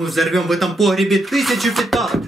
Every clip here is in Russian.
Мы взорвем в этом погребе тысячу петард.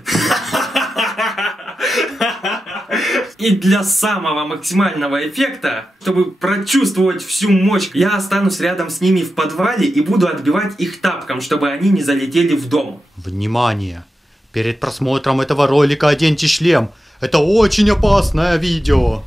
И для самого максимального эффекта, чтобы прочувствовать всю мощь, я останусь рядом с ними в подвале и буду отбивать их тапком, чтобы они не залетели в дом. Внимание! Перед просмотром этого ролика оденьте шлем. Это очень опасное видео.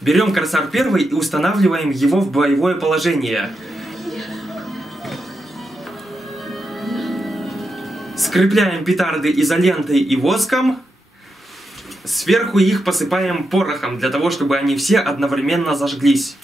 Берем корсар первый и устанавливаем его в боевое положение. Скрепляем петарды изолентой и воском. Сверху их посыпаем порохом, для того, чтобы они все одновременно зажглись.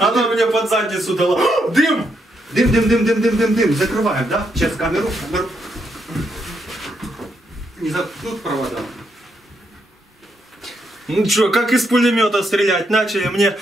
Она мне под задницу дала. Дым! Дым, дым, дым, дым, дым, дым, дым. Закрываем, да? Сейчас камеру. камеру. Не заткнут провода. Ну чё, как из пулемета стрелять начали? Мне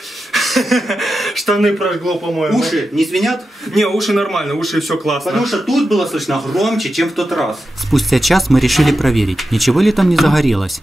штаны прожгло, по-моему. Уши не звенят? Не, уши нормально, уши все классно. Потому что тут было слышно громче, чем в тот раз. Спустя час мы решили проверить, ничего ли там не загорелось.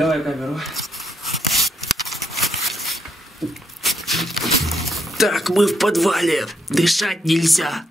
Давай камеру. Так, мы в подвале. Дышать нельзя.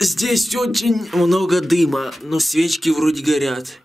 Здесь очень много дыма, но свечки вроде горят.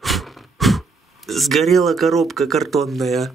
Сгорела коробка картонная.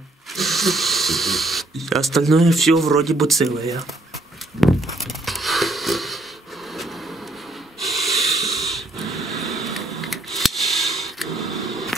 Остальное все вроде бы целое.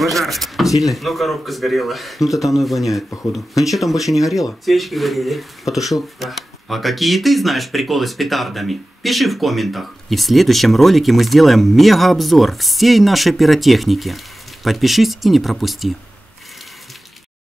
Пожар. Сильный? Ну, коробка сгорела. Ну, то оно и воняет, походу. Ну, ничего там больше не горело? Свечки горели. Потушил? Да. А какие ты знаешь приколы с петардами? Пиши в комментах. И в следующем ролике мы сделаем мега обзор всей нашей пиротехники. Подпишись и не пропусти.